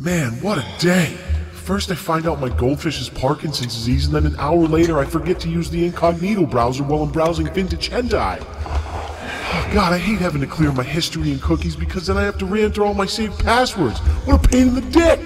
Man, what a day! First I find out my goldfish has Parkinson's disease, and then an hour later I forget to use the incognito browser while I'm browsing vintage hentai. Oh, God, I hate having to clear my history and cookies because then I have to re-enter all my saved passwords. What a pain in the dick!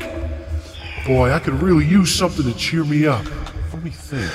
Boy, I could really use something to cheer me up. Let me think.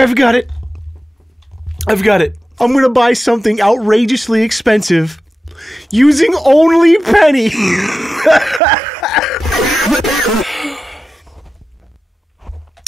I've got it. I've got it. I'm gonna buy something outrageously expensive using only penny.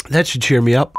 that should cheer me up.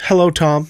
Hello, Tom.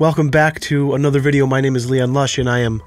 Welcome back to another video. My name is Leon Lush, and I am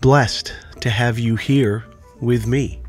blessed to have you here with me.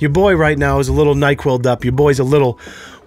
Your boy right now is a little NyQuil'd up. Your boy's a little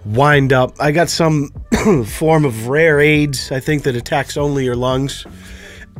wind up. I got some form of rare AIDS, I think, that attacks only your lungs.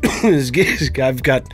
I've got,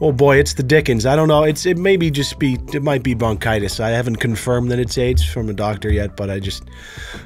oh boy, it's the Dickens. I don't know. It's it maybe just be it might be bronchitis. I haven't confirmed that it's AIDS from a doctor yet, but I just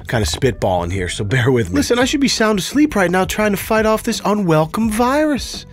kind of spitballing here, so bear with me. Listen, I should be sound asleep right now trying to fight off this unwelcome virus.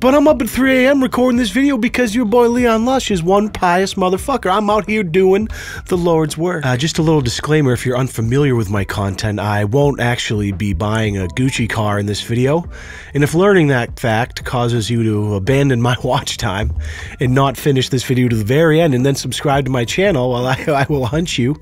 But I'm up at 3 a.m. recording this video because your boy Leon Lush is one pious motherfucker. I'm out here doing the Lord's work. Uh, just a little disclaimer if you're unfamiliar with my content, I won't actually be buying a Gucci car in this video. And if learning that fact causes you to abandon my watch time and not finish this video to the very end and then subscribe to my channel, well, I, I will hunt you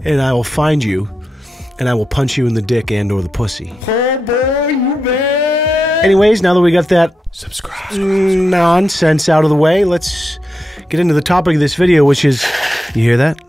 and I will find you and I will punch you in the dick and or the pussy. Oh boy, you man! Anyways, now that we got that subscribe, nonsense out of the way, let's get into the topic of this video, which is you hear that?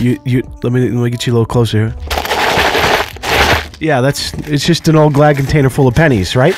You you let me let me get you a little closer. Yeah, that's it's just an old glad container full of pennies, right?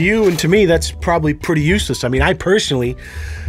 To you and to me, that's probably pretty useless. I mean, I personally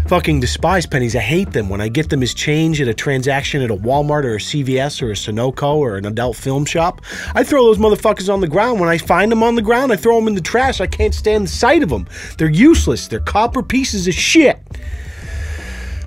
fucking despise pennies. I hate them when I get them as change at a transaction at a Walmart or a CVS or a Sunoco or an adult film shop. I throw those motherfuckers on the ground. When I find them on the ground, I throw them in the trash. I can't stand the sight of them. They're useless. They're copper pieces of shit.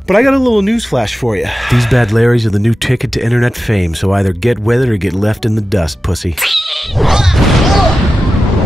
But I got a little news flash for you. These bad Larrys are the new ticket to internet fame, so either get with it or get left in the dust, pussy.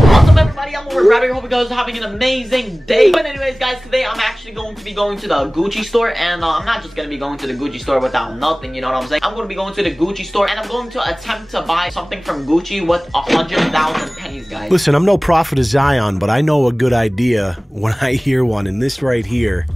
What's everybody, I'm Lord Rabbit, hope you guys are having an amazing day. But anyways guys, today I'm actually going to be going to the Gucci store and uh, I'm not just going to be going to the Gucci store without nothing, you know what I'm saying? I'm going to be going to the Gucci store and I'm going to attempt to buy something from Gucci with a hundred thousand pennies guys. Listen, I'm no prophet of Zion, but I know a good idea when I hear one, and this right here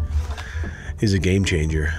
is a game changer.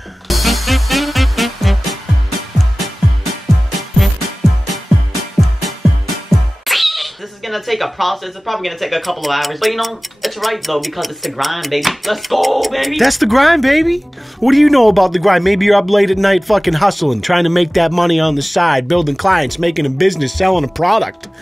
Gonna take a process, it's probably gonna take a couple of hours. But you know, it's right though because it's the grind baby. Let's go baby! That's the grind, baby. What do you know about the grind? Maybe you're up late at night fucking hustling, trying to make that money on the side, building clients, making a business, selling a product.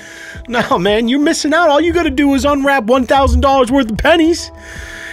No, man, you're missing out. All you gotta do is unwrap $1,000 worth of pennies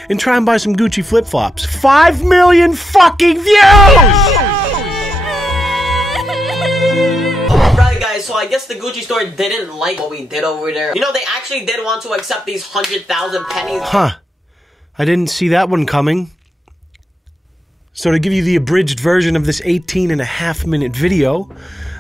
and try and buy some Gucci flip flops. Five million fucking views! Guys, so I guess the Gucci store didn't like what we did over there. You know, they actually did want to accept these hundred thousand pennies. Huh. I didn't see that one coming. So, to give you the abridged version of this 18 and a half minute video,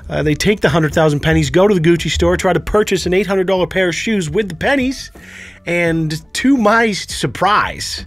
uh, they take the 100,000 pennies, go to the Gucci store, try to purchase an $800 pair of shoes with the pennies, and to my surprise,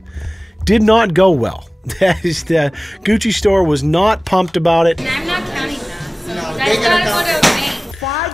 did not go well. That is, the Gucci store was not pumped about it. I'm not counting that. So that's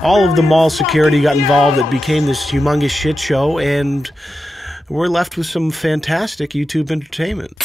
All of the mall security got involved. It became this humongous shit show, and we're left with some fantastic YouTube entertainment.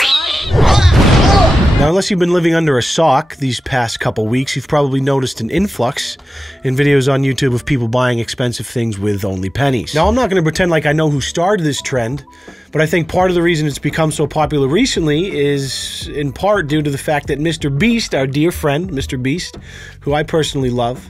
Now, unless you've been living under a sock these past couple weeks, you've probably noticed an influx in videos on YouTube of people buying expensive things with only pennies. Now, I'm not going to pretend like I know who started this trend, but I think part of the reason it's become so popular recently is in part due to the fact that Mr. Beast, our dear friend, Mr. Beast, who I personally love,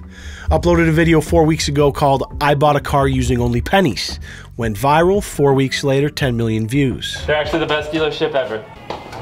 uploaded a video four weeks ago called I Bought a Car Using Only Pennies. Went viral, four weeks later, 10 million views. They're actually the best dealership ever.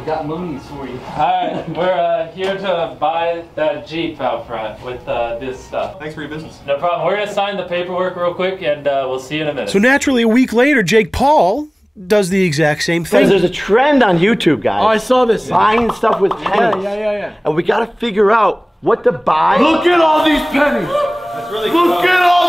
I got moonies for you. Alright, we're uh, here to buy that Jeep out front with uh, this stuff. Thanks for your business. No problem. We're gonna sign the paperwork real quick and uh, we'll see you in a minute. So naturally, a week later, Jake Paul does the exact same thing. there's a trend on YouTube, guys. Oh, I saw this. Buying stuff with pennies. Yeah, yeah, yeah. And we gotta figure out what to buy. Look at all these pennies. That's really Look at all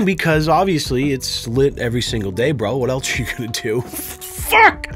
bang because obviously it's lit every single day, bro. What else are you gonna do? Fuck!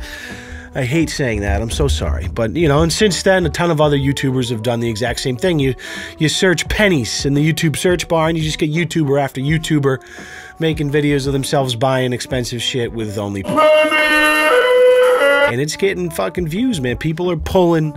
I hate saying that. I'm so sorry. But, you know, and since then, a ton of other YouTubers have done the exact same thing. You you search pennies in the YouTube search bar and you just get YouTuber after YouTuber making videos of themselves buying expensive shit with only and it's getting fucking views, man. People are pulling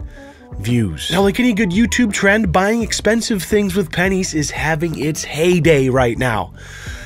views. Now, like any good YouTube trend, buying expensive things with pennies is having its heyday right now.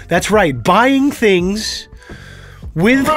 That's right, buying things with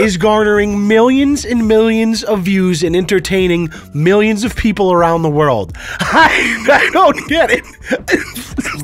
is garnering millions and millions of views and entertaining millions of people around the world. I, I don't get it.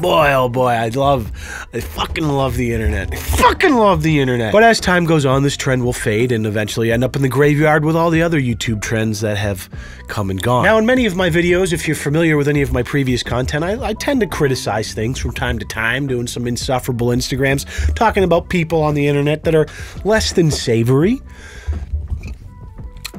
Boy, oh boy, I love, I fucking love the internet. I fucking love the internet. But as time goes on, this trend will fade and eventually end up in the graveyard with all the other YouTube trends that have come and gone. Now, in many of my videos, if you're familiar with any of my previous content, I, I tend to criticize things from time to time, doing some insufferable Instagrams, talking about people on the internet that are less than savory.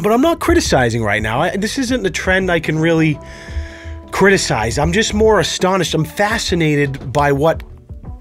But I'm not criticizing right now. I, this isn't a trend I can really criticize. I'm just more astonished. I'm fascinated by what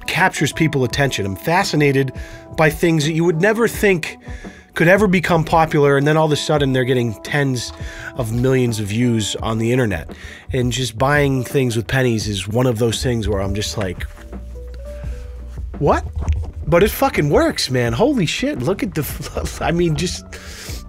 captures people attention. I'm fascinated by things that you would never think could ever become popular and then all of a sudden they're getting tens of millions of views on the internet. And just buying things with pennies is one of those things where I'm just like what? But it fucking works, man. Holy shit. Look at the I mean just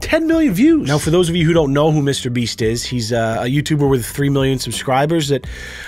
10 million views. Now, for those of you who don't know who Mr. Beast is, he's a, a, YouTuber with 3 million subscribers that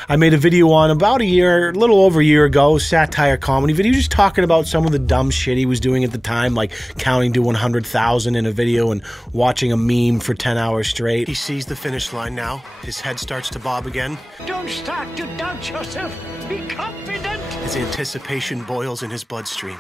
I made a video on about a year, a little over a year ago, satire comedy video, just talking about some of the dumb shit he was doing at the time, like counting to 100,000 in a video and watching a meme for 10 hours straight. He sees the finish line now. His head starts to bob again. Don't start to doubt yourself. Be confident. His anticipation boils in his bloodstream.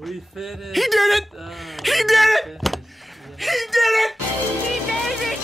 We finished. He did it! Oh, he did it! He did it! He made it.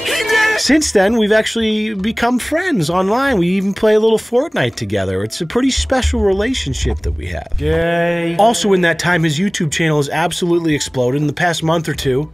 He did it! Since then, we've actually become friends online. We even play a little Fortnite together. It's a pretty special relationship that we have. Yay. Also, in that time, his YouTube channel has absolutely exploded. In the past month or two,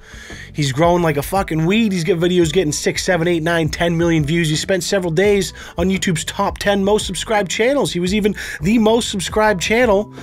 he's grown like a fucking weed. He's got videos getting 6, 7, 8, 9, 10 million views. He spent several days on YouTube's top 10 most subscribed channels. He was even the most subscribed channel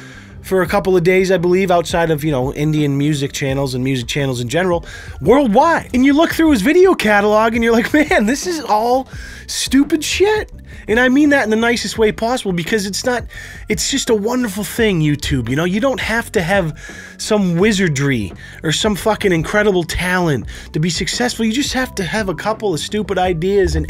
for a couple of days, I believe, outside of, you know, Indian music channels and music channels in general, worldwide. And you look through his video catalog and you're like, man, this is all stupid shit. And I mean that in the nicest way possible because it's not, it's just a wonderful thing, YouTube. You know, you don't have to have some wizardry or some fucking incredible talent to be successful. You just have to have a couple of stupid ideas and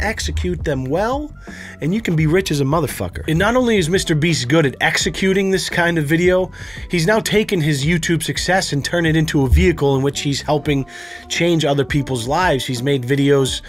execute them well, and you can be rich as a motherfucker. And not only is Mr. Beast good at executing this kind of video, he's now taken his YouTube success and turned it into a vehicle in which he's helping change other people's lives. He's made videos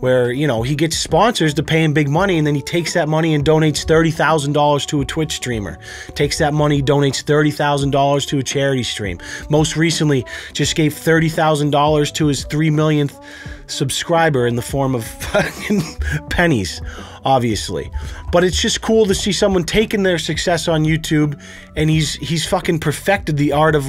where you know he gets sponsors to pay him big money and then he takes that money and donates $30,000 to a Twitch streamer. Takes that money donates $30,000 to a charity stream. Most recently just gave $30,000 to his 3 millionth subscriber in the form of fucking pennies obviously but it's just cool to see someone taking their success on YouTube and he's he's fucking perfected the art of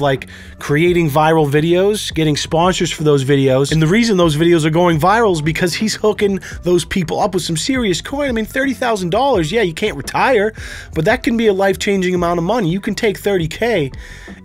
like creating viral videos, getting sponsors for those videos. And the reason those videos are going viral is because he's hooking those people up with some serious coin. I mean, $30,000, yeah, you can't retire, but that can be a life-changing amount of money. You can take 30k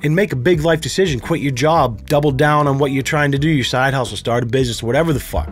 and make a big life decision, quit your job, double down on what you're trying to do, your side hustle, start a business, whatever the fuck.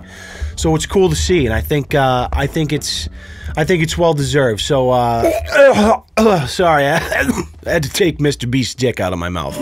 So it's cool to see, and I think uh, I think it's I think it's well deserved. So uh, sorry, I had to take Mr. Beast's dick out of my mouth.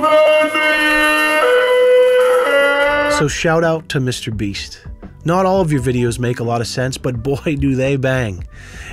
So shout out to Mr. Beast. Not all of your videos make a lot of sense, but boy, do they bang.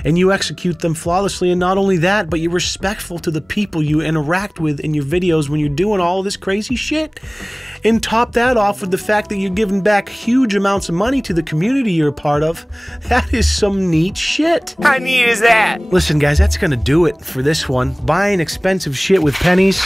And you execute them flawlessly, and not only that, but you're respectful to the people you interact with in your videos when you're doing all this crazy shit. And top that off with the fact that you're giving back huge amounts of money to the community you're a part of. That is some neat shit. How neat is that? Listen, guys, that's gonna do it for this one. Buying expensive shit with pennies.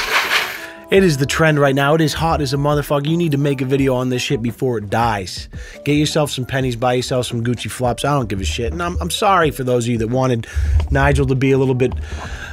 It is the trend right now. It is hot as a motherfucker. You need to make a video on this shit before it dies. Get yourself some pennies, buy yourself some Gucci flops. I don't give a shit. And I'm, I'm sorry for those of you that wanted Nigel to be a little bit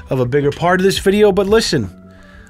of a bigger part of this video, but listen,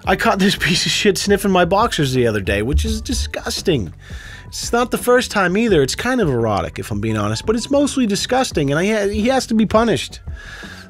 I caught this piece of shit sniffing my boxers the other day, which is disgusting. It's not the first time either. It's kind of erotic, if I'm being honest, but it's mostly disgusting, and he has to be punished.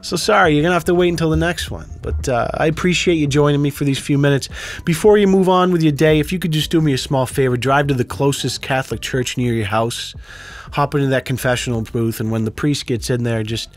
So sorry, you're gonna have to wait until the next one. But uh, I appreciate you joining me for these few minutes. Before you move on with your day, if you could just do me a small favor, drive to the closest Catholic church near your house, hop into that confessional booth, and when the priest gets in there, just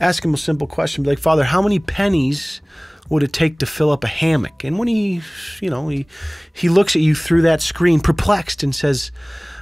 ask him a simple question, like, Father, how many pennies? would it take to fill up a hammock? And when he, you know, he he looks at you through that screen, perplexed, and says,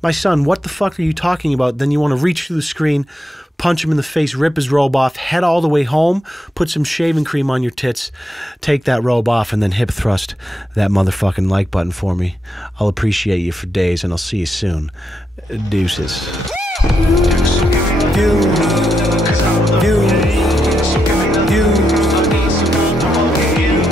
"My son, what the fuck are you talking about?" Then you want to reach through the screen, punch him in the face, rip his robe off, head all the way home, put some shaving cream on your tits, take that robe off, and then hip thrust that motherfucking like button for me. I'll appreciate you for days, and I'll see you soon. Deuces.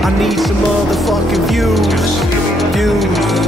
I need some motherfucking views. Views.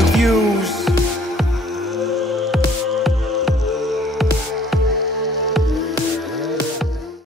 I